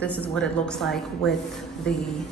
This is what it looks like with the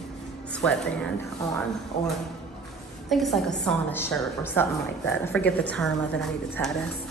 sweatband on or I think it's like a sauna shirt or something like that. I forget the term of it, I need to tie this.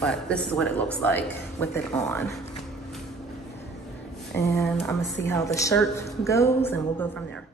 But this is what it looks like with it on. And I'm gonna see how the shirt goes and we'll go from there.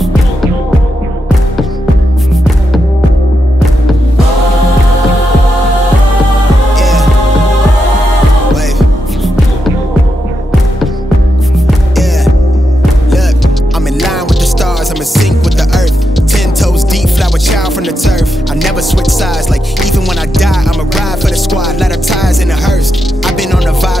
Like even when I die, I'ma ride for the squad, lot of ties in the hearse. I've been on the vibe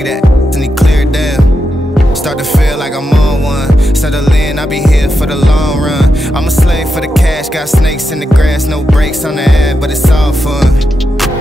see that and he cleared down. Start to feel like I'm on one. Settle in, I be here for the long run. I'm a slave for the cash, got snakes in the grass, no brakes on the ad, but it's all fun.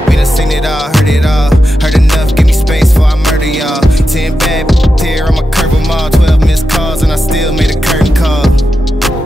We done seen it all, heard it all. Heard enough, give me space before I murder y'all. Ten bad here, I'ma curve them all. Twelve missed calls, and I still made a curtain call.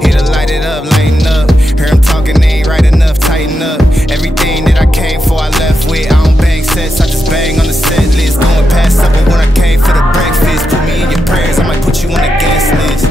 Here to light it up, lighten up. Hear him talking, they ain't right enough, tighten up. Everything that I came for, I left with. I don't bang sets, I just bang on the set list passed up, but when I came for the breakfast, put me in your prayers, I might put you on the guest list.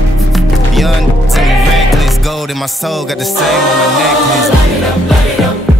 Young, tell me reckless, gold in my soul, got the same on my necklace. Light it up, light it up.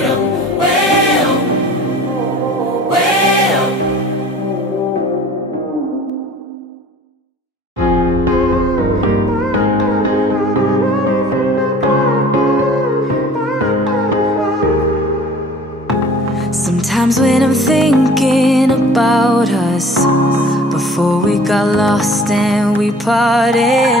got lost and we parted.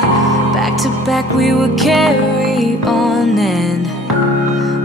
Back to back, we would carry on and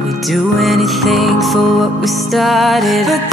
we'd do anything for what we started. But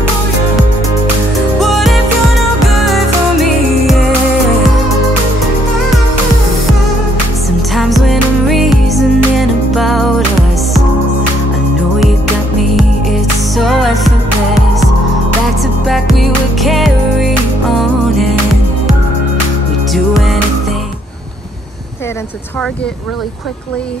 Target really quickly.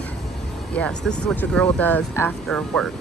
Yes, this is what your girl does after work.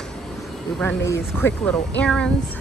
We run these quick little errands,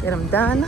get them done.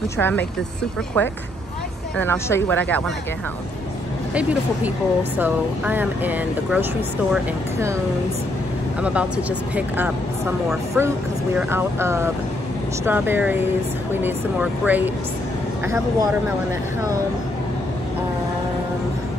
I'm trying to make this super quick and then I'll show you what I got when I get home. Hey beautiful people, so I am in the grocery store in Kuhn's. I'm about to just pick up some more fruit because we are out of strawberries. We need some more grapes. I have a watermelon at home. Um,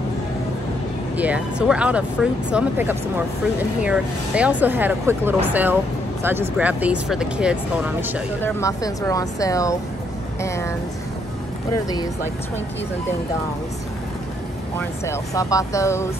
yeah, so we're out of fruit, so I'm gonna pick up some more fruit in here. They also had a quick little sale, so I just grabbed these for the kids. Hold on, let me show you. So their muffins were on sale, and what are these? Like Twinkies and Ding Dongs on sale. So I bought those.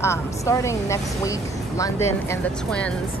Um, starting next week, London and the twins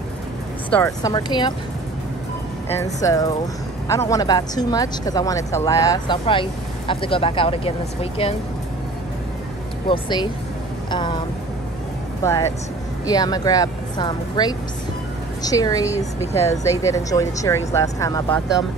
start summer camp. And so I don't want to buy too much because I want it to last. I'll probably have to go back out again this weekend. We'll see. Um, but yeah, I'm gonna grab some grapes, cherries, because they did enjoy the cherries last time I bought them,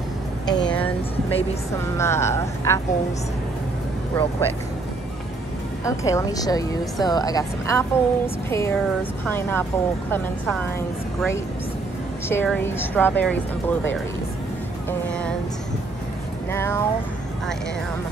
and maybe some uh, apples real quick. Okay, let me show you. So I got some apples, pears, pineapple, clementines, grapes, cherries, strawberries, and blueberries. And now I am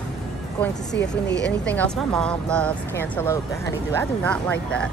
going to see if we need anything else. My mom loves cantaloupe and honeydew. I do not like that.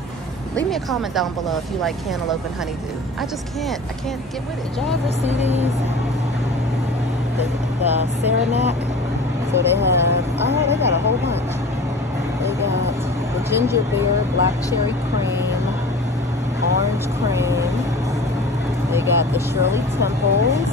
Leave me a comment down below if you like cantaloupe and honeydew. I just can't. I can't get with it. Y'all ever see these? The, the Saranac. So they have, oh, they got a whole bunch. They got the ginger beer, black cherry cream, orange cream. They got the Shirley Temples,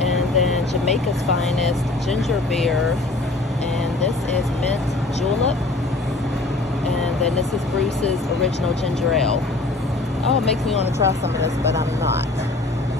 and then Jamaica's Finest ginger beer, this is mint julep, and then this is Bruce's original ginger ale. Oh, it makes me want to try some of this, but I'm not.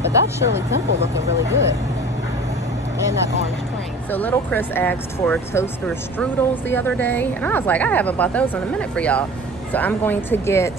But that Shirley Temple looking really good, and that orange cream. So little Chris asked for toaster strudels the other day, and I was like, I haven't bought those in a minute for y'all. So I'm going to get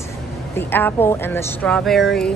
the apple and the strawberry.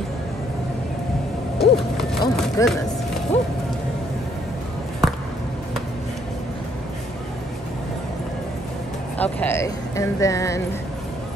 Ooh, oh my goodness. Ooh. Okay, and then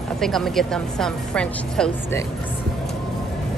I think I'm gonna get them some French toast sticks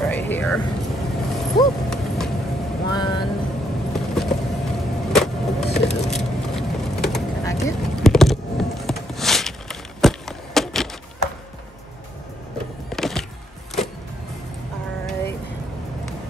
right here. Woo. One, can I get? All right,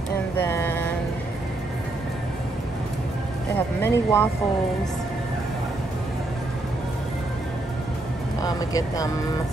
and then they have mini waffles.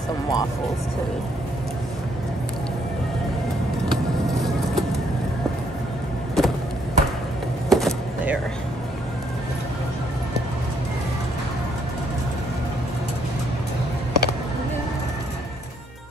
Some waffles too. There.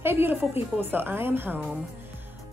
Hey beautiful people, so I am home.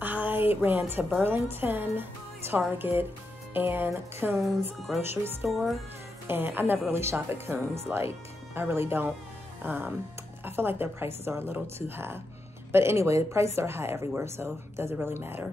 I ran to Burlington, Target, and Kuhn's grocery store. And I never really shop at Kuhn's, like I really don't. Um, I feel like their prices are a little too high. But anyway, the prices are high everywhere, so it doesn't really matter.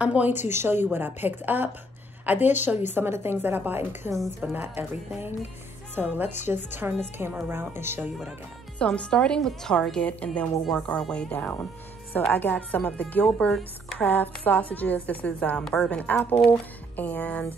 I'm going to show you what I picked up. I did show you some of the things that I bought in Kuhn's, but not everything. So let's just turn this camera around and show you what I got. So I'm starting with Target and then we'll work our way down. So I got some of the Gilbert's Craft sausages. This is um, bourbon apple and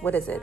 what is it?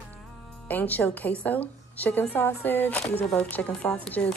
Ancho queso chicken sausage. These are both chicken sausages.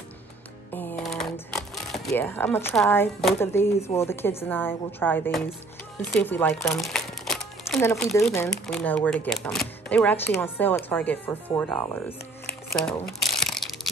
And yeah, I'm gonna try both of these. Well, the kids and I will try these and see if we like them. And then if we do, then we know where to get them. They were actually on sale at Target for $4. So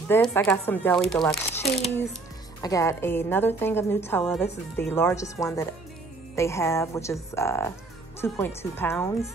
this, I got some Deli Deluxe cheese. I got another thing of Nutella. This is the largest one that they have, which is uh, 2.2 pounds.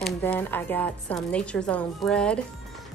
And then I got some Nature's Own bread.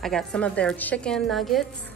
I got some of their chicken nuggets.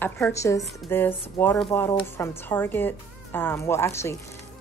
I purchased this water bottle from Target. Um, well, actually,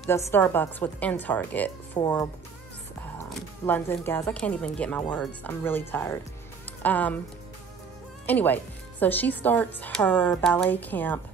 the Starbucks within Target for um, London. Guys, I can't even get my words. I'm really tired. Um, anyway, so she starts her ballet camp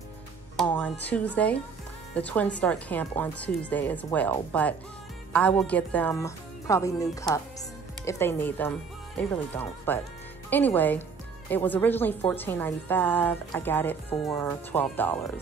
on Tuesday. The twins start camp on Tuesday as well, but I will get them probably new cups if they need them. They really don't, but anyway, it was originally $14.95. I got it for $12.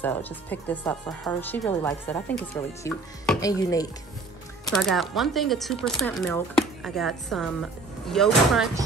So just pick this up for her. She really likes it. I think it's really cute and unique. So I got one thing of 2% milk. I got some Yo Crunch.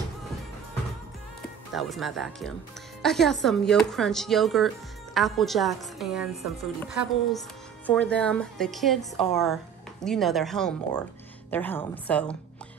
That was my vacuum. I got some Yo Crunch yogurt, Apple Jacks, and some Fruity Pebbles for them. The kids are, you know, they're home more. They're home. So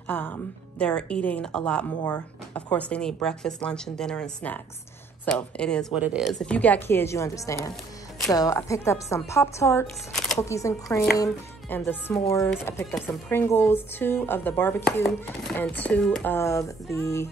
um, they're eating a lot more. Of course, they need breakfast, lunch, and dinner and snacks. So it is what it is. If you got kids, you understand. So I picked up some Pop-Tarts, cookies and cream, and the s'mores. I picked up some Pringles, two of the barbecue, and two of the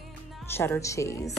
cheddar cheese.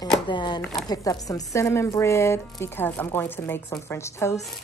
And then I picked up some cinnamon bread because I'm going to make some French toast.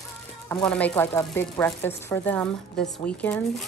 I'm going to make like a big breakfast for them this weekend.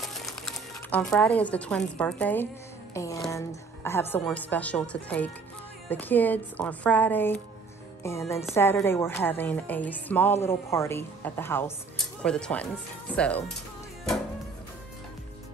On Friday is the twins' birthday, and I have somewhere special to take the kids on Friday. And then Saturday, we're having a small little party at the house for the twins. So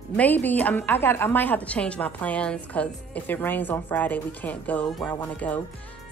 maybe I'm, I got I might have to change my plans because if it rains on Friday, we can't go where I want to go.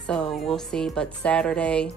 So we'll see. But Saturday,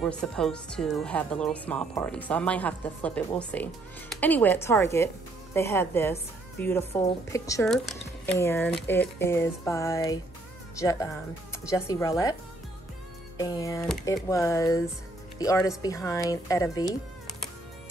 we're supposed to have the little small party. So I might have to flip it. We'll see. Anyway, at Target, they had this beautiful picture, and it is by Je um, Jessi Raulet, and it was the artist behind Etta Vee.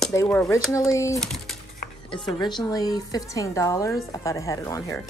They were originally it's originally $15. I thought I had it on here.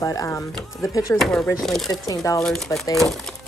But um, the pictures were originally $15, but they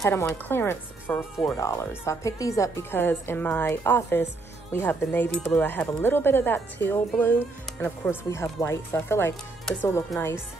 had them on clearance for $4. So I picked these up because in my office, we have the navy blue. I have a little bit of that teal blue. And of course, we have white. So I feel like this will look nice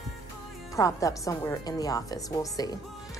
propped up somewhere in the office. We'll see.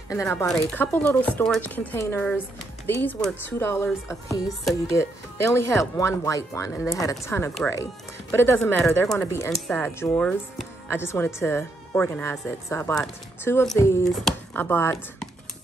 And then I bought a couple little storage containers these were $2 a piece, so you get, they only had one white one and they had a ton of gray. But it doesn't matter, they're gonna be inside drawers. I just wanted to organize it. So I bought two of these. I bought,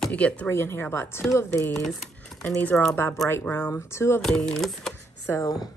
you get three in here. I bought two of these, and these are all by Brightroom. Two of these. So,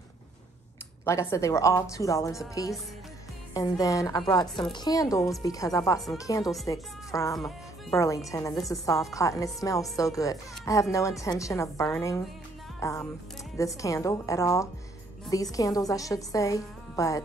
like I said, they were all $2 a piece. And then I brought some candles because I bought some candlesticks from Burlington and this is soft cotton. It smells so good. I have no intention of burning um, this candle at all. These candles, I should say, but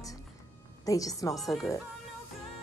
they just smell so good.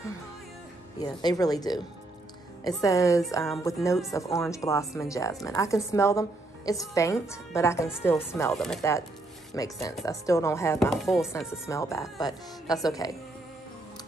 yeah, they really do. It says um, with notes of orange blossom and jasmine. I can smell them. It's faint, but I can still smell them if that makes sense. I still don't have my full sense of smell back, but that's okay.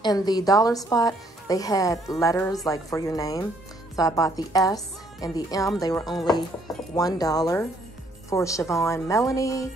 In the dollar spot, they had letters like for your name. So I bought the S and the M. They were only $1 for Shyvonne Melanie,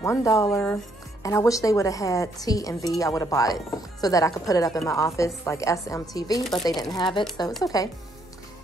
$1. And I wish they would have had T and V. I would have bought it so that I could put it up in my office like SMTV, but they didn't have it, so it's okay.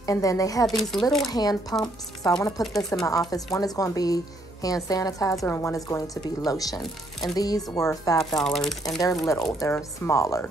And then they had these little hand pumps. So I want to put this in my office. One is going to be hand sanitizer and one is going to be lotion. And these were $5 and they're little, they're smaller.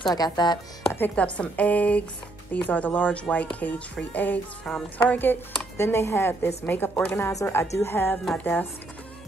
So I got that. I picked up some eggs, these are the large white cage-free eggs from Target. Then they had this makeup organizer. I do have my desk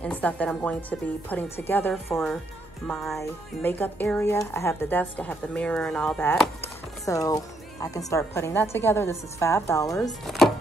and stuff that I'm going to be putting together for my makeup area. I have the desk, I have the mirror and all that. So I can start putting that together. This is $5.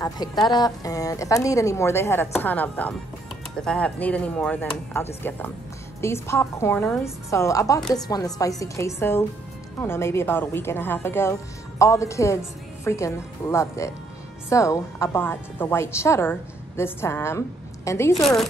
I picked that up and if I need any more, they had a ton of them. If I have need any more, then I'll just get them. These popcorners, so I bought this one, the spicy queso, I don't know, maybe about a week and a half ago all the kids freaking loved it. So I bought the white cheddar this time, and these are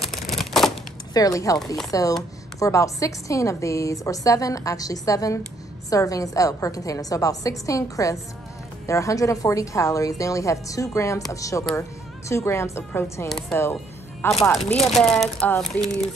fairly healthy. So for about 16 of these, or seven, actually seven servings, oh, per container. So about 16 crisp, they're 140 calories. They only have two grams of sugar, two grams of protein. So I bought me a bag of these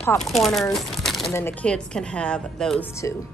popcorners, and then the kids can have those too.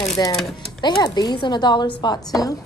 And then they have these in a dollar spot too.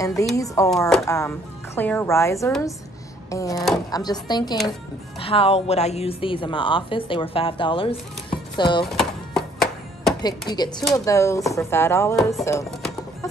And these are um, clear risers. And I'm just thinking, how would I use these in my office? They were $5. So I picked, you get two of those for $5. So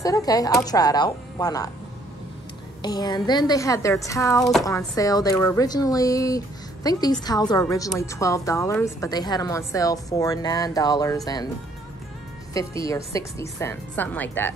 said, okay, I'll try it out. Why not? And then they had their towels on sale. They were originally, I think these towels are originally $12, but they had them on sale for $9 and 50 or 60 cents, something like that.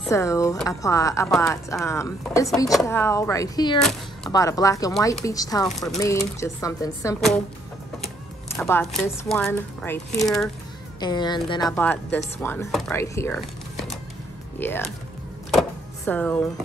So I bought, I bought um, this beach towel right here. I bought a black and white beach towel for me, just something simple. I bought this one right here, and then I bought this one right here. Yeah. So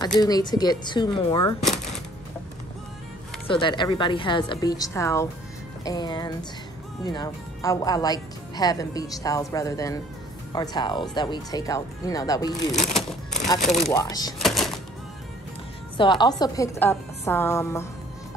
I do need to get two more so that everybody has a beach towel and you know I, I like having beach towels rather than our towels that we take out you know that we use after we wash so I also picked up some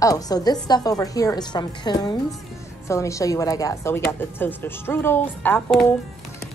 oh so this stuff over here is from Kuhn's. so let me show you what I got so we got the toaster strudels apple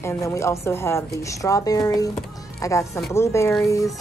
and then we also have the strawberry. I got some blueberries.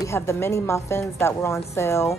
We have the mini muffins that were on sale.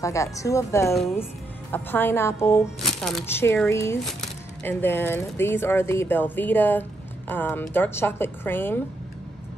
So I got two of those a pineapple some cherries and then these are the Belvita um, dark chocolate cream,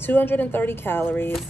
230 calories,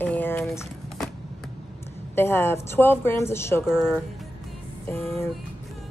and they have 12 grams of sugar and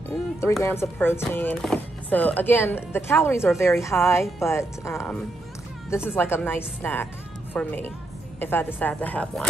mm, three grams of protein. So again, the calories are very high, but um, this is like a nice snack for me if I decide to have one.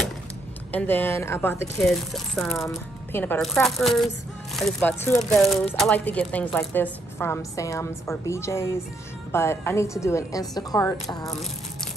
And then I bought the kids some peanut butter crackers, I just bought two of those. I like to get things like this from Sam's or BJ's, but I need to do an Instacart. Um,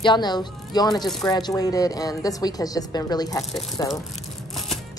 y'all know Yana just graduated and this week has just been really hectic. So,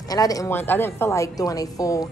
and I didn't want, I didn't feel like doing a full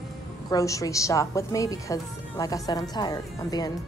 grocery shop with me because like I said, I'm tired. I'm being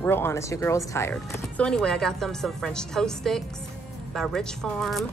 real honest, your girl's tired. So anyway, I got them some French toast sticks by Rich Farm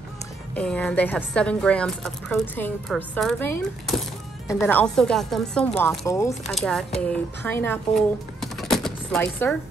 and they have seven grams of protein per serving. And then I also got them some waffles. I got a pineapple slicer.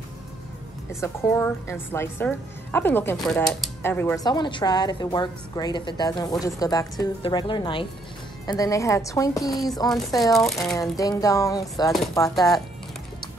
It's a core and slicer. I've been looking for that everywhere. So I want to try it. If it works, great. If it doesn't, we'll just go back to the regular knife. And then they had Twinkies on sale and Ding Dong. So I just bought that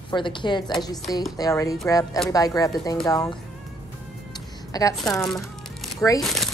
for the kids. As you see, they already grabbed, everybody grabbed the Ding Dong. I got some grapes,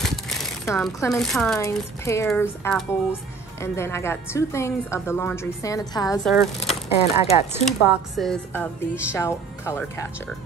some clementines, pears, apples, and then I got two things of the laundry sanitizer and I got two boxes of the Shout color catcher.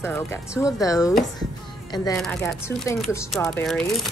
So got two of those. And then I got two things of strawberries.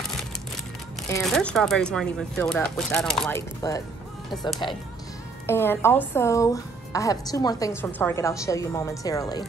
And their strawberries weren't even filled up, which I don't like, but it's okay. And also, I have two more things from Target I'll show you momentarily.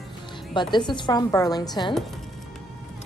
But this is from Burlington.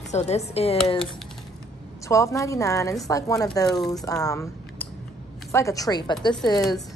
So this is $12.99, and it's like one of those um, it's like a tree, but this is,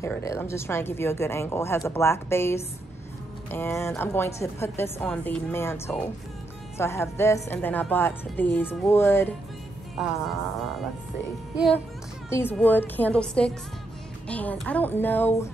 here it is. I'm just trying to give you a good angle. It has a black base and I'm going to put this on the mantle. So I have this and then I bought these wood, uh, let's see, yeah, these wood candlesticks. And I don't know,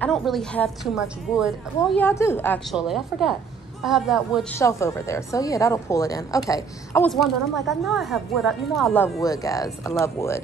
I don't really have too much wood. Well, yeah, I do actually, I forgot. I have that wood shelf over there. So yeah, that'll pull it in. Okay, I was wondering, I'm like, I know I have wood. You know I love wood, guys. I love wood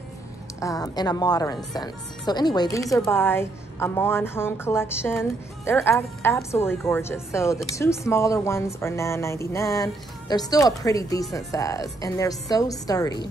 um, in a modern sense. So anyway, these are by Amon Home Collection. They're absolutely gorgeous. So the two smaller ones are $9.99. They're still a pretty decent size and they're so sturdy.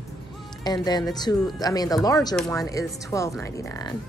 And then the two, I mean, the larger one is $12.99.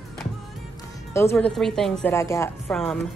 Those were the three things that I got from,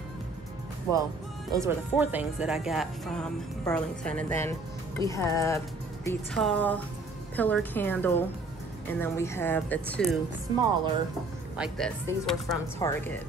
well, those were the four things that I got from Burlington. And then we have the tall pillar candle and then we have the two smaller like this. These were from Target,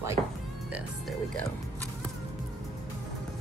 like this. There we go.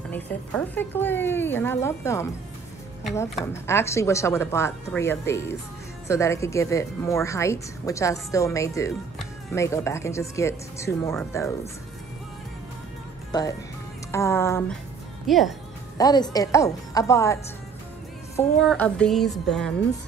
And they fit perfectly, and I love them. I love them. I actually wish I would have bought three of these so that I could give it more height, which I still may do. May go back and just get two more of those. But, um, yeah, that is it. Oh, I bought four of these bins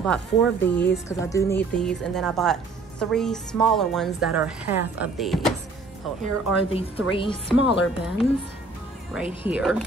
I bought four of these because I do need these. And then I bought three smaller ones that are half of these. Here are the three smaller bins right here.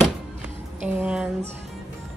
And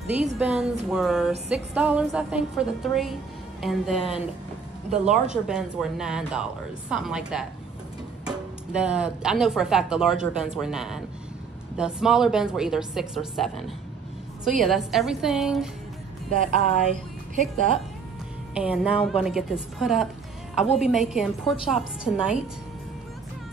these bins were $6, I think, for the three. And then the larger bins were $9, something like that. The I know for a fact the larger bins were nine. The smaller bins were either six or seven. So yeah, that's everything that I picked up and now I'm gonna get this put up. I will be making pork chops tonight.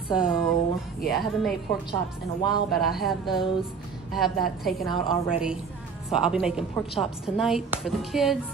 So yeah, I haven't made pork chops in a while, but I have those. I have that taken out already. So I'll be making pork chops tonight for the kids.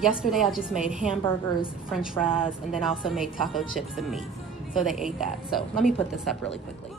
yesterday I just made hamburgers, french fries, and then also made taco chips and meat. So they ate that. So let me put this up really quickly.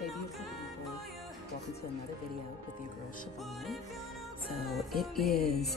Hey beautiful people, welcome to another video with your girl Shyvonne. So it is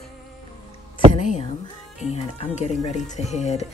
10 a.m. and I'm getting ready to head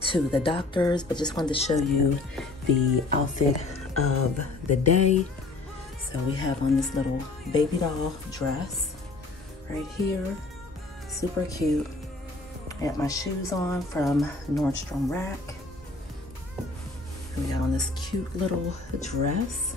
to the doctor's, but just wanted to show you the outfit of the day. So we have on this little baby doll dress right here, super cute. I got my shoes on from Nordstrom Rack. We got on this cute little dress.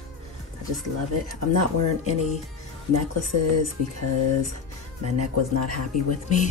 I just love it. I'm not wearing any necklaces because my neck was not happy with me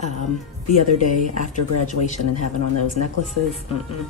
um, the other day after graduation and having on those necklaces. Mm -mm,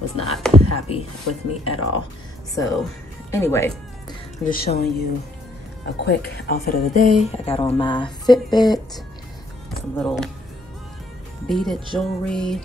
was not happy with me at all. So anyway, I'm just showing you a quick outfit of the day. I got on my Fitbit, some little beaded jewelry,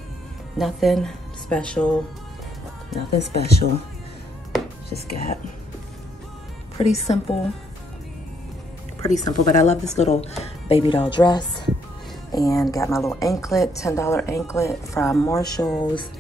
nothing special, nothing special. Just got pretty simple, pretty simple, but I love this little baby doll dress and got my little anklet, $10 anklet from Marshall's,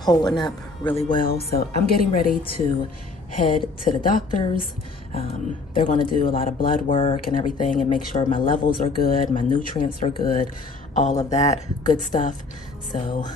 holding up really well. So I'm getting ready to head to the doctor's. Um, they're gonna do a lot of blood work and everything and make sure my levels are good, my nutrients are good, all of that good stuff. So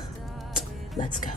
let's go.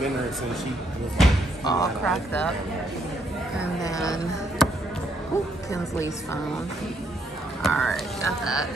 She been there since she was like all cracked up. And then, ooh, Kinsley's phone. All right, got that.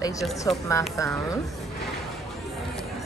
They just took my phone.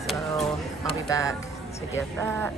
So I'll be back to get that.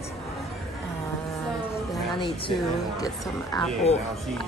And then I need to get some Apple.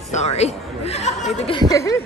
Sorry. need to get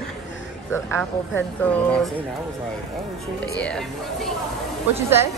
some Apple pencils. I was like, oh, Yeah. What you say?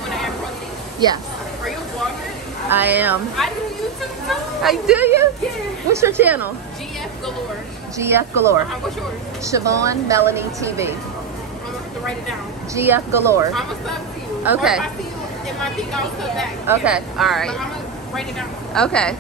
Yeah. Are you a vlogger? I am. I do YouTube too. I do you? Yeah. What's your channel? GF galore. GF Galore. Uh, what's yours? Shyvonne Melanie TV. I'm gonna have to write it down. GF Galore. I'm gonna sub to you. Okay. Or if I see you in my thing, I'll sub back. Okay, Yeah. all right. But I'm gonna write it down. Okay.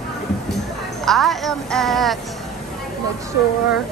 I am at, make sure,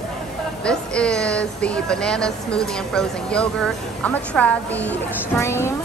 this is the banana smoothie and frozen yogurt. I'm gonna try the extreme,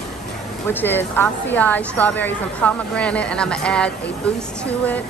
which is acai, strawberries, and pomegranate, and I'm gonna add a boost to it.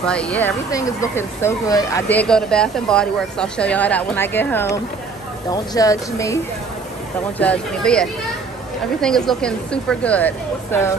But yeah, everything is looking so good. I did go to Bath and Body Works. I'll show y'all that when I get home. Don't judge me. Don't judge me. But yeah, everything is looking super good. So,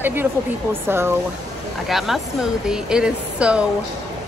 hey beautiful people. So I got my smoothie. It is so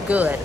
good.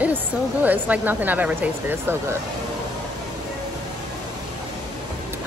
It is so good. It's like nothing I've ever tasted. It's so good.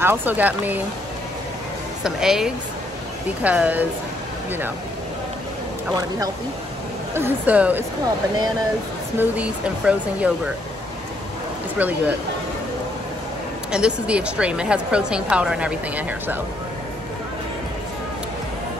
I also got me some eggs because, you know, I want to be healthy. so it's called bananas, smoothies, and frozen yogurt. It's really good. And this is the extreme. It has protein powder and everything in here, so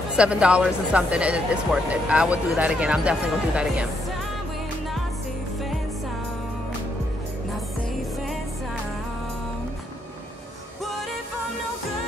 seven dollars and something. It, it's worth it. I would do that again. I'm definitely gonna do that again. They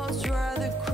almost rather cruel.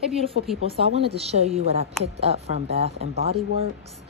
Hey beautiful people, so I wanted to show you what I picked up from Bath and Body Works.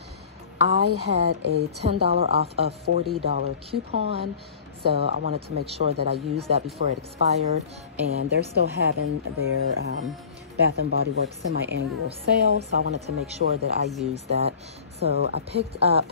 I had a $10 off of $40 coupon, so I wanted to make sure that I used that before it expired. And they're still having their um, Bath and Body Works semi-annual sale, so I wanted to make sure that I used that. So I picked up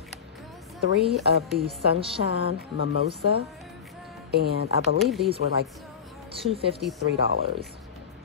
three of the Sunshine Mimosa, and I believe these were like $253.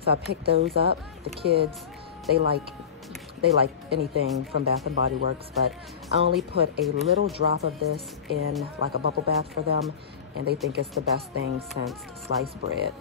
So I picked those up. The kids, they like they like anything from Bath and Body Works, but I only put a little drop of this in like a bubble bath for them, and they think it's the best thing since sliced bread.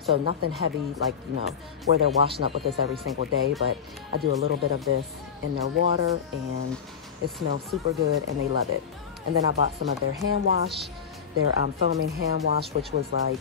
So nothing heavy like, you know, where they're washing up with this every single day, but I do a little bit of this in their water and it smells super good and they love it. And then I bought some of their hand wash, their um, foaming hand wash, which was like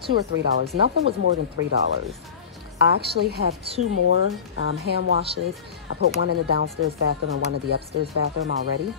two or three dollars. Nothing was more than three dollars. I actually have two more um, hand washes. I put one in the downstairs bathroom and one in the upstairs bathroom already.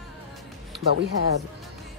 But we have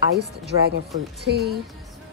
iced dragon fruit tea,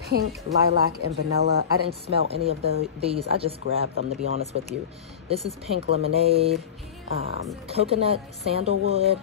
pink, lilac, and vanilla. I didn't smell any of the, these. I just grabbed them to be honest with you. This is pink lemonade. um, coconut sandalwood.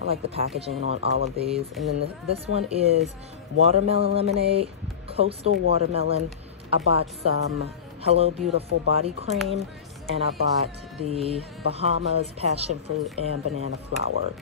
I like the packaging on all of these. And then the, this one is watermelon lemonade, coastal watermelon. I bought some Hello Beautiful body cream and I bought the Bahamas passion fruit and banana flower.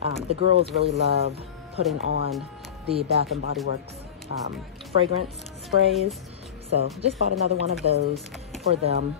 Um, the girls really love putting on the Bath and Body Works um, fragrance sprays. So just bought another one of those for them,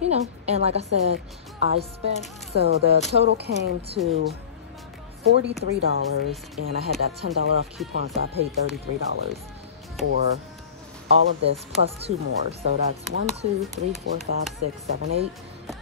you know, and like I said, I spent, so the total came to $43 and I had that $10 off coupon, so I paid $33 for all of this plus two more. So that's one, two, three, four, five, six, seven, eight,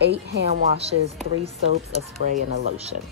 eight hand washes, three soaps, a spray, and a lotion.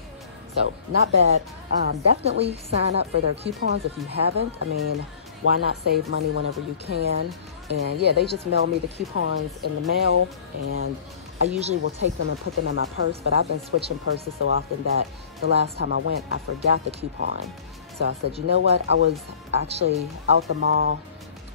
So not bad. Um, definitely sign up for their coupons if you haven't. I mean, why not save money whenever you can? And yeah, they just mail me the coupons in the mail and I usually will take them and put them in my purse, but I've been switching purses so often that the last time I went, I forgot the coupon. So I said, you know what? I was actually out the mall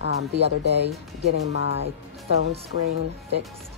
um, the other day getting my phone screen fixed.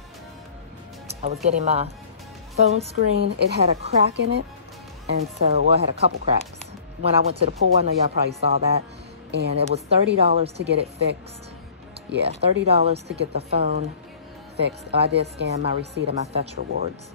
I was getting my phone screen. It had a crack in it. And so, well, it had a couple cracks. When I went to the pool, I know y'all probably saw that. And it was $30 to get it fixed. Yeah, $30 to get the phone fixed. I did scan my receipt and my Fetch rewards.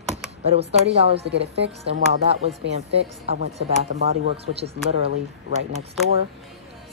But it was $30 to get it fixed. And while that was being fixed, I went to Bath & Body Works, which is literally right next door.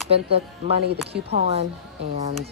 Spent the money, the coupon, and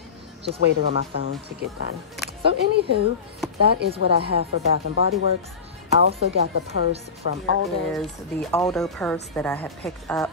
just waited on my phone to get done. So anywho, that is what I have for Bath & Body Works. I also got the purse from Here Aldo. is the Aldo purse that I had picked up.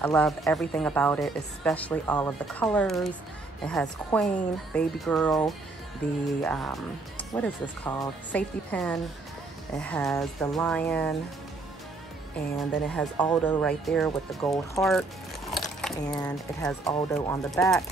I love everything about it, especially all of the colors. It has Queen, Baby Girl, the, um, what is this called? Safety pin. It has the lion. And then it has Aldo right there with the gold heart. And it has Aldo on the back.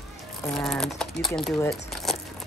And you can do it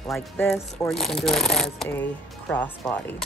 like this, or you can do it as a crossbody.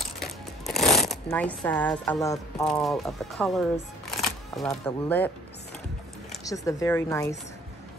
Nice size. I love all of the colors. I love the lips. It's just a very nice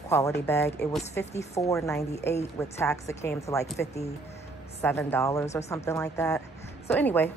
quality bag. It was $54.98 with tax. It came to like $57 or something like that. So anyway,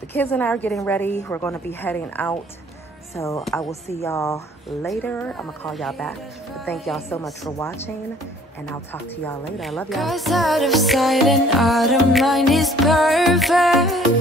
the kids and I are getting ready. We're going to be heading out. So I will see y'all later. I'm going to call y'all back. But thank y'all so much for watching. And I'll talk to y'all later. I love y'all. Cause out of sight and out of mind is perfect.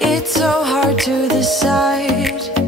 It's so hard to decide.